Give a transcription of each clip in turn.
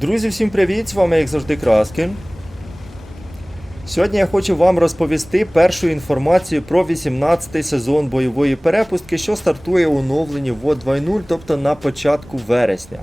Друзі, всім привіт! З вами, як завжди, Краскін. Сьогодні я хочу вам розповісти першу інформацію про 18-й сезон бойової перепустки, що стартує у оновленні ВОД 2.0, тобто на початку вересня.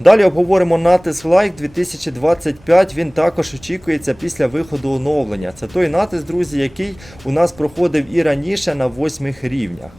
Далі обговоримо натиск лайк 2025. Він також очікується після виходу оновлення. Це той натиск, друзі, який у нас проходив і раніше на восьмих рівнях.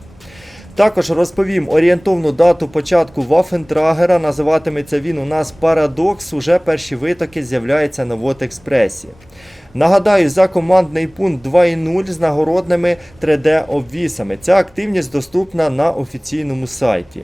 Також розповім орієнтовну дату початку Вафентрагера. Називатиметься він у нас Парадокс. Уже перші витоки з'являються на Вотекспресі. Нагадаю, за командний пункт 2.0 з нагородними 3D-обвісами. Ця активність доступна на офіційному сайті.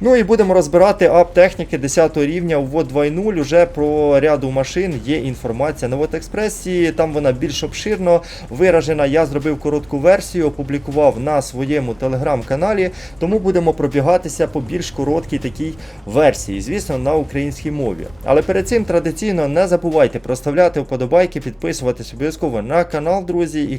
Ну і будемо розбирати ап техніки 10 рівня у ВОД 2.0. Уже про ряду машин є інформація на Вотекспресі. Там вона більш обширно виражена. Я зробив коротку версію, опублікував на своєму телеграм-каналі, тому будемо пробігатися по більш короткій такій версії, звісно, на українській мові. Але перед цим традиційно не забувайте проставляти вподобайки, підписуватись обов'язково на канал, друзі, і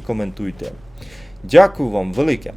коментуйте. Дякую вам велике.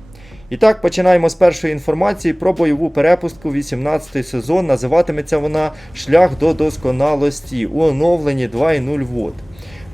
І так, починаємо з першої інформації про бойову перепустку 18 сезон. Називатиметься вона Шлях до досконалості у оновленні 2.0 вод.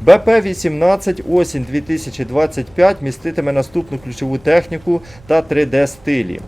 БП-18 осінь 2025 міститиме наступну ключову техніку та 3D стилі.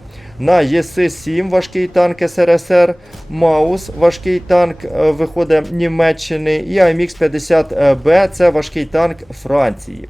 На ЄС-7 важкий танк СРСР, Маус важкий танк е, виходить Німеччини і АМХ-50Б це важкий танк Франції.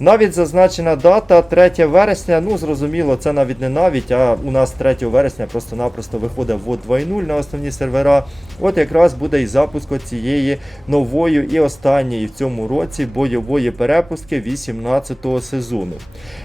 Навіть зазначена дата 3 вересня, ну зрозуміло, це навіть не навіть, а у нас 3 вересня просто-напросто виходить ВОД 2.0 на основні сервера. От якраз буде і запуск цієї нової і останньої в цьому році бойової перепустки 18-го сезону.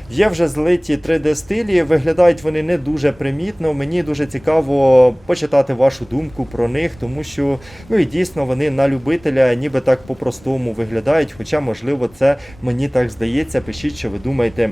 Є вже злиті 3D стилі, виглядають вони не дуже примітно. Мені дуже цікаво почитати вашу думку про них, тому що ну і дійсно вони на любителя ніби так по-простому виглядають, хоча, можливо, це мені так здається. Пишіть, що ви думаєте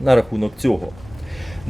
на рахунок цього.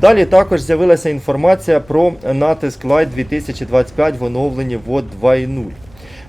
Далі також з'явилася інформація про натиск Light 2025 в оновленні ВОД 2.0.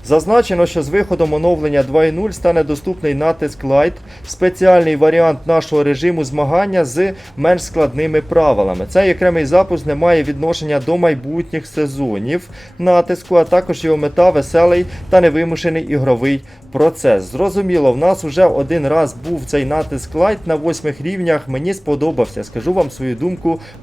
Зазначено, що з виходом оновлення 2.0 стане доступний натиск Light, спеціальний варіант нашого режиму змагання з менш складними правилами. Цей окремий запуск не має відношення до майбутніх сезонів натиску, а також його мета веселий та невимушений ігровий процес. Зрозуміло, в нас вже один раз був цей натиск Light на восьмих рівнях. Мені сподобався. Скажу вам свою думку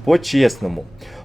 по-чесному.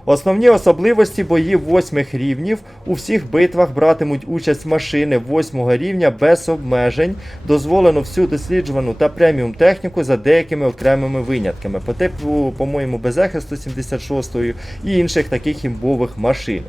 Основні особливості боїв восьмих рівнів у всіх битвах братимуть участь машини восьмого рівня без обмежень. Дозволено всю досліджувану та преміум техніку за деякими окремими винятками, по типу, по-моєму, Безехи 176 і інших таких імбових машин.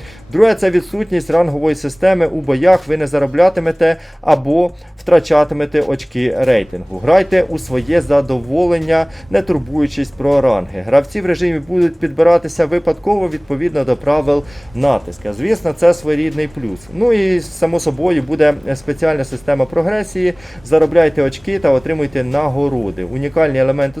Друге, це відсутність рангової системи у боях ви не зароблятимете або втрачатимете очки рейтингу. Грайте у своє задоволення, не турбуючись про ранги. Гравці в режимі будуть підбиратися випадково відповідно до правил натиска. Звісно, це своєрідний плюс. Ну і само собою буде спеціальна система прогресії. Заробляйте очки та отримуйте нагороди. Унікальні елементи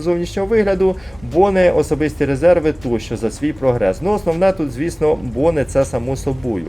зовнішнього вигляду, бони, особисті резерви тощо за свій прогрес. Ну, основне тут, звісно, бони це само собою.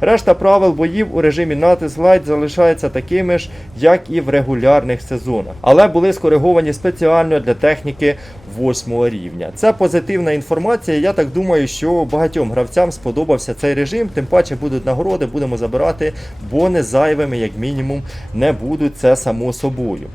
Решта правил боїв у режимі натиск Light залишаються такими ж, як і в регулярних сезонах, але були скориговані спеціально для техніки 8 рівня. Це позитивна інформація. Я так думаю, що багатьом гравцям сподобався цей режим, тим паче будуть нагороди, будемо забирати, бони зайвими, як мінімум, не будуть це само собою.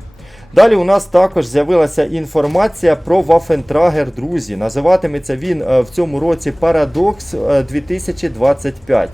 Далі у нас також з'явилася інформація про Waffentrager, друзі. Називатиметься він е, в цьому році Paradox е, 2025.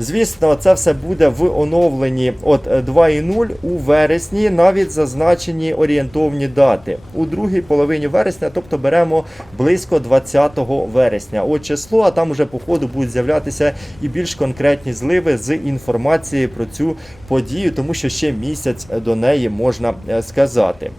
Звісно, це все буде в оновленні от е, 2.0 у вересні, навіть зазначені орієнтовні дати. У другій половині вересня, тобто беремо близько 20 вересня. От число, а там уже по ходу будуть з'являтися і більш конкретні зливи з інформації про цю подію, тому що ще місяць до неї можна е, сказати.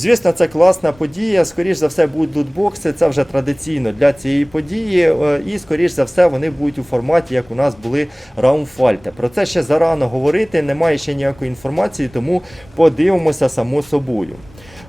Звісно, це класна подія. Скоріш за все, будуть лутбокси. Це вже традиційно для цієї події. е, І скоріш за все, вони будуть у форматі, як у нас були Раумфальте. Про це ще зарано говорити, немає ще ніякої інформації, тому подивимося само собою.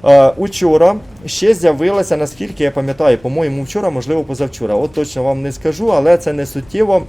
Е, Учора ще з'явилася, наскільки я пам'ятаю, по-моєму, вчора, можливо, позавчора. От точно вам не скажу, але це не суттєво.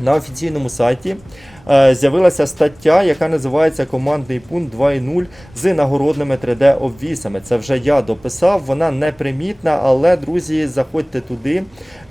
На офіційному сайті е, з'явилася стаття, яка називається Командний пункт 2.0 з нагородними 3D-обвісами. Це вже я дописав, вона непримітна, але, друзі, заходьте туди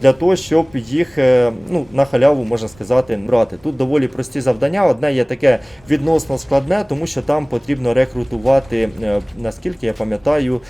для того, щоб їх е, ну, на халяву, можна сказати, брати. Тут доволі прості завдання. Одне є таке відносно складне, тому що там потрібно рекрутувати, е, наскільки я пам'ятаю,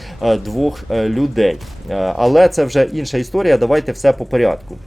двох людей. Але це вже інша історія. Давайте все по порядку.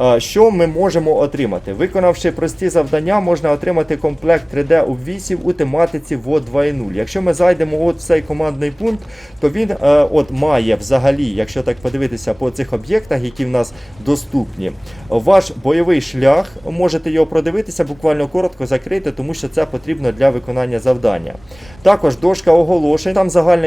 Е, Що ми можемо отримати? Виконавши прості завдання, можна отримати комплект 3D обвісів у тематиці ВОД 2.0. Якщо ми зайдемо от в цей командний пункт, то він е, от має взагалі, якщо так подивитися по цих об'єктах, які в нас доступні, ваш бойовий шлях, можете його продивитися, буквально коротко закрити, тому що це потрібно для виконання завдання. Також дошка оголошень, там загальна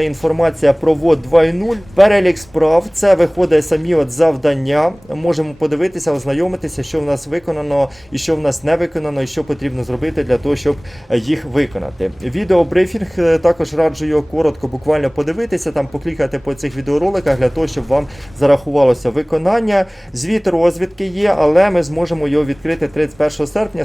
інформація про ВОД 2.0, перелік справ, це виходить самі от завдання. Можемо подивитися, ознайомитися, що в нас виконано і що в нас не виконано, і що потрібно зробити для того, щоб е, їх виконати. Відеобрифінг е, також раджу його коротко, буквально подивитися, там поклікати по цих відеороликах для того, щоб вам зарахувалося виконання. Звіт розвідки є, але ми зможемо його відкрити 31 серпня.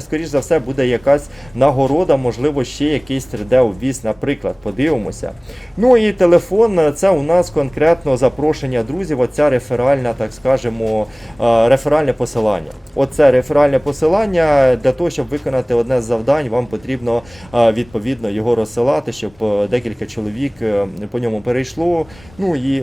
Скоріш за все, буде якась нагорода, можливо, ще якийсь 3D-обвіз, наприклад. Подивимося. Ну і телефон це у нас конкретно запрошення друзів. Оця реферальна, так скажемо, е, реферальне посилання. Оце реферальне посилання для того, щоб виконати одне з завдань, вам потрібно е, відповідно його розсилати, щоб е, декілька чоловік е, по ньому перейшло. Ну і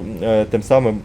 тим самим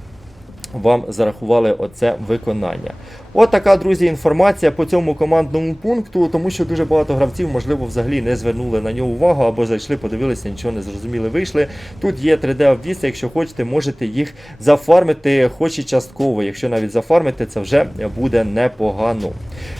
вам зарахували оце виконання. От така, друзі, інформація по цьому командному пункту, тому що дуже багато гравців, можливо, взагалі не звернули на нього увагу або зайшли, подивилися, нічого не зрозуміли, вийшли. Тут є 3D-обвіси, якщо хочете, можете їх зафармити, хоч і частково. Якщо навіть зафармити, це вже буде непогано.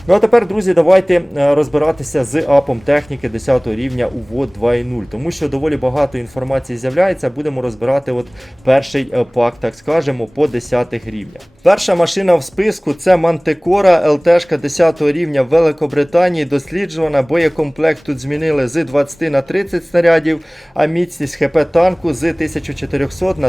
Ну а тепер, друзі, давайте е, розбиратися з апом техніки 10 рівня у ВОД 2.0, тому що доволі багато інформації з'являється. Будемо розбирати от перший е, пак, так скажемо, по 10 рівнях. Перша машина в списку це Мантекора ЛТшка 10 рівня в Великобританії. Досліджувана. Боєкомплект тут змінили з 20 на 30 снарядів, а міцність ХП танку з 1400 на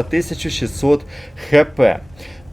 1600 ХП.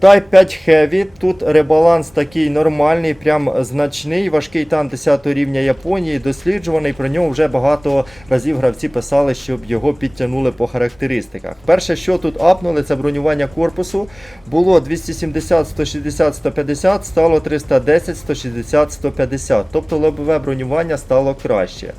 Type 5 Heavy, тут ребаланс такий нормальний, прям значний. Важкий танк 10 рівня Японії, досліджуваний. Про нього вже багато разів гравці писали, щоб його підтягнули по характеристиках. Перше, що тут апнули, це бронювання корпусу. Було 270, 160, 150, стало 310, 160, 150. Тобто лобове бронювання стало краще.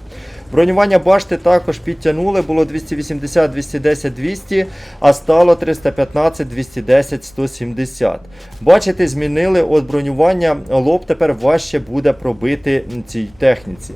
Бронювання башти також підтягнули, було 280, 210, 200, а стало 315, 210, 170. Бачите, змінили от бронювання, лоб тепер важче буде пробити цій техніці.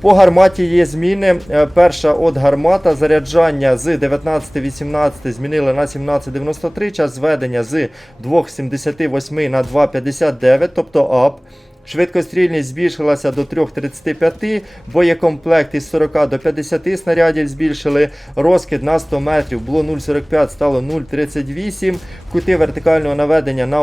По гарматі є зміни. Е, Перша от гармата заряджання з 19.18 змінили на 17.93, час зведення з 2.78 на 2.59, тобто ап. Швидкострільність збільшилася до 3,35, боєкомплект із 40 до 50 снарядів збільшили, розкид на 100 метрів було 0,45, стало 0,38, кути вертикального наведення на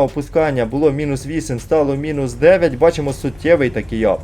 опускання було мінус 8, стало мінус 9, бачимо суттєвий такий ап.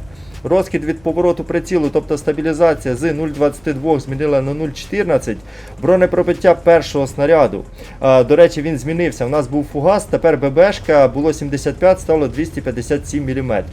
Розкид від повороту прицілу, тобто стабілізація з 0,22 змінила на 0,14. Бронепробиття першого снаряду. До речі, він змінився. У нас був фугас, тепер ББшка було 75, стало 257 мм.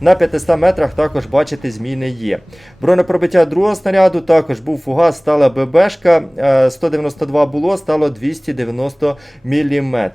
На 500 метрах також, бачите, зміни є. Бронепробиття другого снаряду також був фугас, стала ББшка. е, 192 було, стало 290 мм.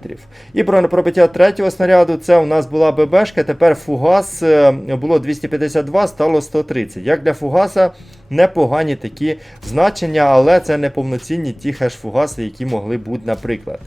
І бронепробиття третього снаряду це у нас була ББшка, тепер фугас е, було 252, стало 130. Як для фугаса непогані такі значення, але це не повноцінні ті хеш-фугаси, які могли бути, наприклад.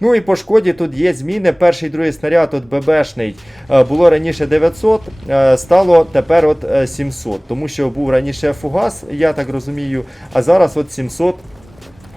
Ну і по шкоді тут є зміни. Перший другий снаряд от ББшний е, було раніше 900, е, стало тепер от е, 700, тому що був раніше фугас, я так розумію, а зараз от 700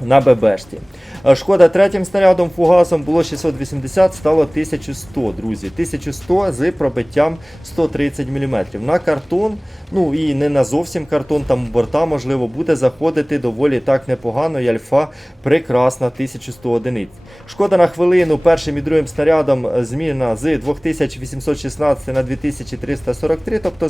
на ББшці. Е, Шкода третім снарядом фугасом було 680, стало 1100, друзі. 1100 з пробиттям 130 мм. На картон, ну і не на зовсім картон, там борта, можливо, буде заходити доволі так непогано. І альфа прекрасна 1100 одиниць. Шкода на хвилину першим і другим снарядом е, зміна з 2816 на 2343, тобто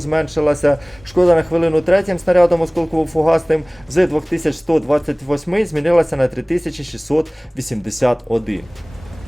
зменшилася. Шкода на хвилину третім снарядом осколково-фугасним з 2128 змінилася на 3681.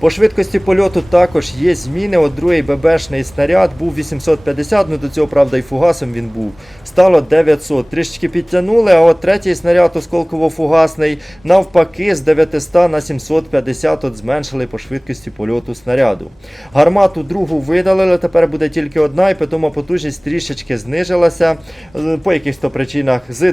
По швидкості польоту також є зміни. От другий ББшний снаряд був 850, ну до цього, правда, і фугасом він був. Стало 900. Трішечки підтягнули, а от третій снаряд осколково-фугасний навпаки з 900 на 750 от зменшили по швидкості польоту снаряду. Гармату другу видалили, тепер буде тільки одна, і тому потужність трішечки знижилася е, по якихось то причинах з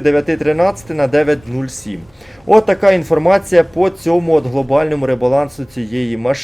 9.13 на 9.07. От така інформація по цьому от глобальному ребалансу цієї машини.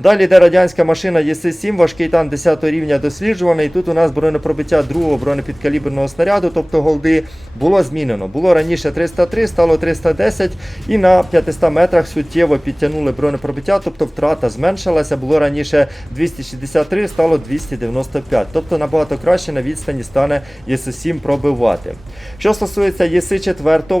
Далі йде радянська машина ЄС-7, важкий танк 10 рівня досліджуваний. Тут у нас бронепробиття другого бронепідкаліберного снаряду, тобто голди, було змінено. Було раніше 303, стало 310 і на 500 метрах суттєво підтягнули бронепробиття, тобто втрата зменшилася. Було раніше 263, стало 295. Тобто набагато краще на відстані стане ЄС-7 пробивати. Що стосується ЄС-4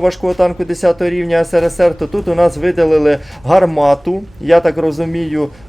важкого танку 10 рівня СРСР, то тут у нас видалили гармату. Я так розумію,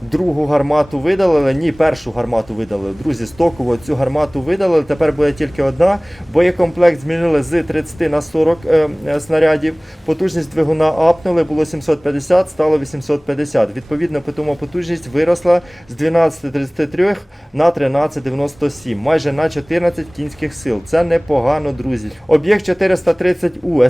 другу гармату видалили. Ні, першу гармату видалили. Друзі, стоково цю гармату видалили. Тепер буде тільки одна. Боєкомплект змінили з 30 на 40 е, е, снарядів. Потужність двигуна апнули, було 750, стало 850. Відповідно, питома потужність виросла з 12,33 на 13,97, майже на 14 кінських сил. Це непогано, друзі. Об'єкт 430У,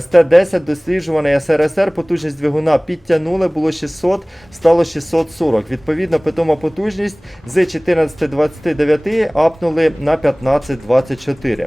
СТ-10 досліджуваний СРСР, потужність двигуна підтягнули, було 600, стало 640. Відповідно, питома потужність з 14,29 апнули на 15,24.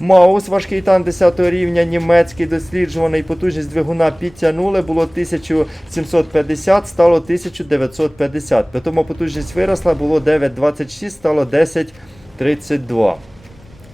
Маус, важкий танк 10 рівня, німецький досліджуваний, потужність двигуна підтягнули, було 1750, стало 1950. Питома потужність виросла, було 9,26, стало 10,32.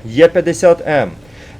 Є50М.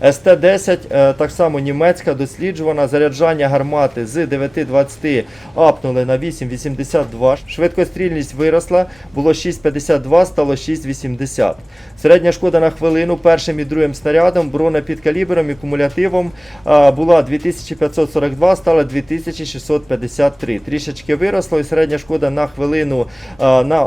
СТ-10, е, так само німецька, досліджувана, заряджання гармати з 9,20 апнули на 8,82. Швидкострільність виросла, було 6,52, стало 6,80. Середня шкода на хвилину першим і другим снарядом, бронепідкалібером і кумулятивом е, була 2542, стала 2653. Трішечки виросло і середня шкода на хвилину е, на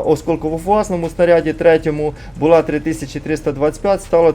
осколково-фугасному снаряді третьому була 3325, стало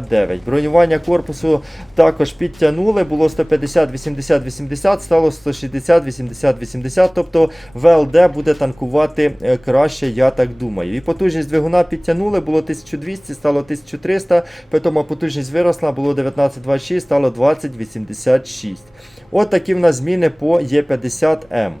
3469. Бронювання корпусу також підтягнули, було 150, 80, 80, стало 160, 80, 80, тобто ВЛД буде танкувати е, краще, я так думаю. І потужність двигуна підтягнули, було 1200, стало 1300, потім потужність виросла, було 1926, стало 2086. От такі в нас зміни по Е50М.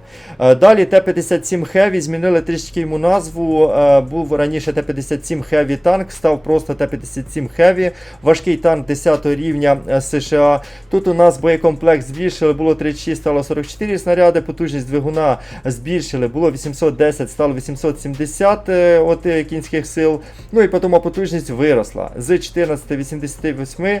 Е, Далі Т-57 Heavy змінили трішки йому назву. Е, Був раніше Т-57 Heavy танк, став просто Т-57 Heavy, важкий танк 10 рівня е, США. Тут у нас боєкомплект збільшили, було 36, стало 44 снаряди, потужність двигуна збільшили, було 810, стало 870 е, от, кінських сил. Ну і потім потужність виросла з 14,88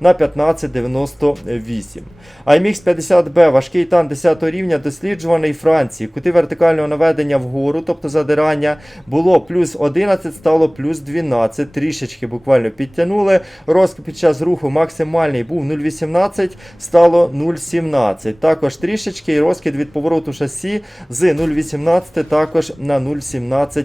на 15,98. IMX 50B, важкий танк 10 рівня, досліджуваний Франції. Кути вертикального наведення вгору, тобто задирання, було плюс 11, стало плюс 12, трішечки буквально підтягнули. Розкид під час руху максимальний був 0,18, стало 0,17. Також трішечки і розкид від повороту шасі з 0,18 також на 0,17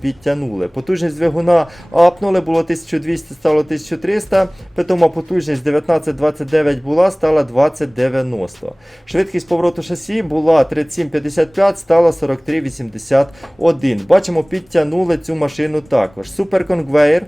підтягнули. Потужність двигуна апнули, було 1200, стало 1300, питома потужність 19,29 була, стала 20,90. Швидкість повороту шасі була 37,55, стала 43,81. Бачимо, підтягнули цю машину також. Суперконгвейер.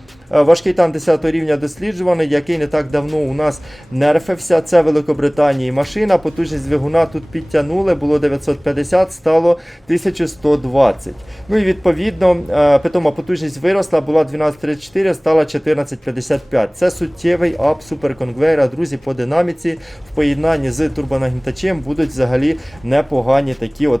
Е, Важкий танк 10 рівня досліджуваний, який не так давно у нас нерфився. Це Великобританії машина. Потужність двигуна тут підтягнули, було 950, стало 1120. Ну і відповідно, е, питома потужність виросла, була 1234, стала 1455. Це суттєвий ап суперконгвейера, друзі, по динаміці в поєднанні з турбонагнітачем будуть взагалі непогані такі от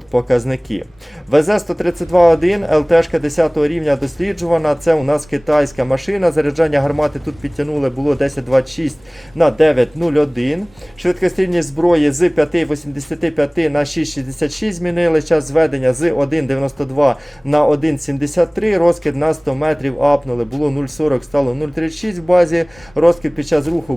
показники. ВЗ-132-1, ЛТшка 10 рівня досліджувана. Це у нас китайська машина. Заряджання гармати тут підтягнули, було 10,26 на 9,01. Швидкострільність зброї з 5,85 на 6,66 змінили. Час зведення з 1,92 на 1,73. Розкид на 100 метрів апнули. Було 0,40, стало 0,36 в базі. Розкид під час руху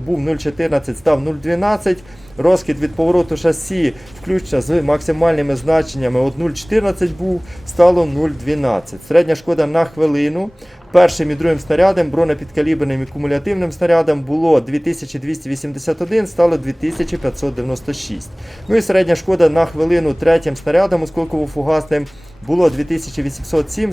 був 0,14, став 0,12. Розкид від повороту шасі, включно з максимальними значеннями, от 0,14 був, стало 0,12. Середня шкода на хвилину Першим і другим снарядом, бронепідкаліберним і кумулятивним снарядом було 2281, стало 2596. Ну і середня шкода на хвилину третім снарядом осколково-фугасним було 2807,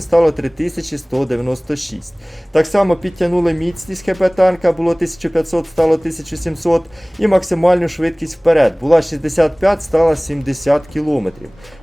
стало 3196. Так само підтягнули міцність ХП танка, було 1500, стало 1700. І максимальну швидкість вперед була 65, стала 70 км.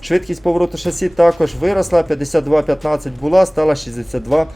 Швидкість повороту шасі також виросла, 52-15 була, стала 62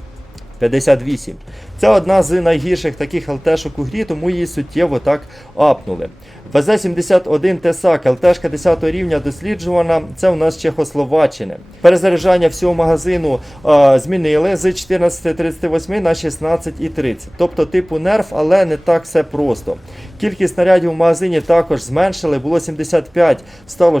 58. Це одна з найгірших таких ЛТшок у грі, тому її суттєво так апнули. ВЗ-71 ТСАК, ЛТшка 10 рівня досліджувана, це у нас Чехословаччини. Перезаряджання всього магазину а, змінили з 14.38 на 16.30. Тобто типу нерв, але не так все просто. Кількість снарядів в магазині також зменшили, було 75, стало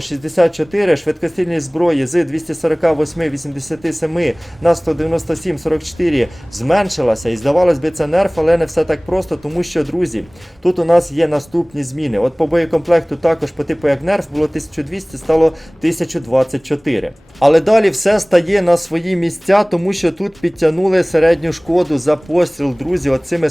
64, швидкострільність зброї з 248-87 на 197-44 зменшилася. І здавалось би, це нерв, але не все так просто, тому що, друзі, тут у нас є наступні зміни. От по боєкомплекту також по типу як нерв було 1200, стало 1024. Але далі все стає на свої місця, тому що тут підтягнули середню шкоду за постріл, друзі, оцими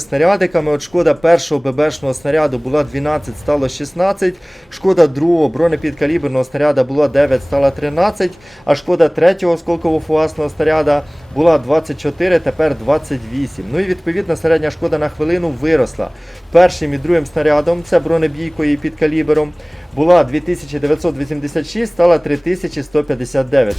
снарядиками. От шкода першого ББшного снаряду була 12, стало 16. Шкода другого бронепідкаліберного снаряда була 9, стала 13. А шкода третього осколково-фугасного снаряда була 24, тепер 28. Ну і відповідно середня шкода на хвилину виросла. Першим і другим снарядом, це бронебійкою під підкалібером, була 2986, стала 3159.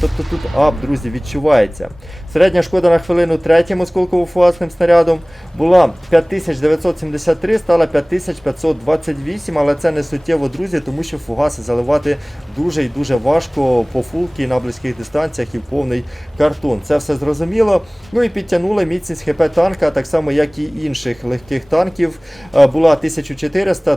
Тобто тут ап, друзі, відчувається. Середня шкода на хвилину третім осколково-фугасним снарядом була 5973, стала 5528, але це не суттєво, друзі, тому що фугаси заливати дуже і дуже важко по фулки на близьких дистанціях і повний картон. Це все зрозуміло. Ну і підтягнули міцність ХП танка, так само, як і інших легких танків. Е, була 1400,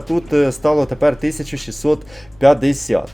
тут е, стало тепер 1600. 950.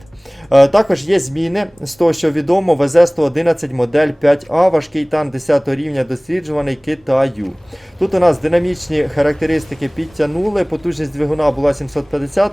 Е, також є зміни з того, що відомо, ВЗ-111 модель 5А, важкий танк 10 рівня досліджуваний Китаю. Тут у нас динамічні характеристики підтягнули, потужність двигуна була 750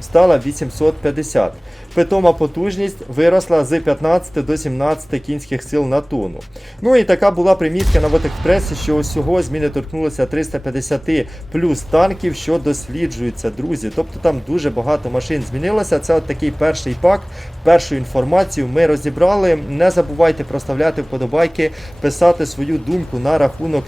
стала 850. Питома потужність виросла з 15 до 17 кінських сил на тонну. Ну і така була примітка на Вотекспресі, що усього зміни торкнулися 350 плюс танків, що досліджуються, друзі. Тобто там дуже багато машин змінилося. Це от такий перший пак, першу інформацію ми розібрали. Не забувайте проставляти вподобайки, писати свою думку на рахунок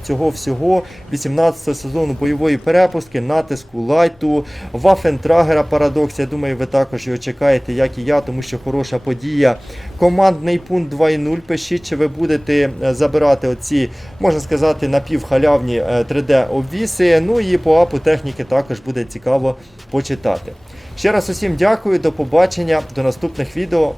цього всього. 18 сезону бойової перепустки, натиску лайту, Вафентрагера парадокс. Я думаю, ви також його чекаєте, як і я, тому що хороша подія. Командний пункт 2.0. Пишіть, чи ви будете е, забирати оці, можна сказати, напівхалявні е, 3D-обвіси. Ну і по апу техніки також буде цікаво почитати. Ще раз усім дякую, до побачення, до наступних відео.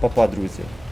Па-па, друзі!